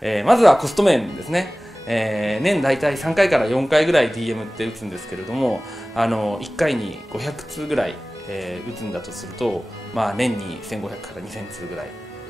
えー、まずはコスト面ですね、えー、年大体3回から4回ぐらい DM って打つんですけれどもあの1回に500通ぐらい、えー、打つんだとすると、まあ、年に1500から2000通ぐらい。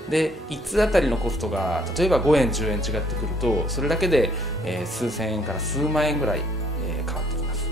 で1通あたりのコストが例えば5円10円違ってくるとそれだけで、えー、数千円から数万円ぐらい、えー、変わってきます。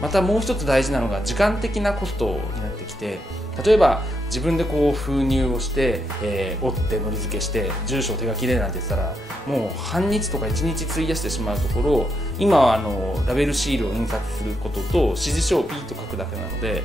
またもう一つ大事なのが時間的なコストになってきて例えば自分でこう封入をして、えー、折ってのり付けして住所を手書きでなんて言ったらもう半日とか1日費やしてしまうところ今はあのラベルシールを印刷することと指示書をピーと書くだけなので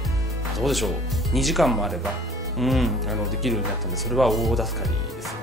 どうでしょう？2時間もあれば、うん、あのできるようになったのでそれは大助かりですよ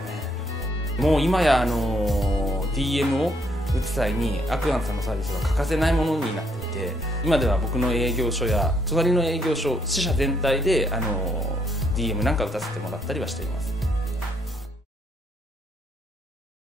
ね。もう今やあの DM を打つ際にアクアンさんのサービスは欠かせないものになっていて今では僕の営業所や隣の営業所支社全体であの DM なんか打たせてもらったりはしています。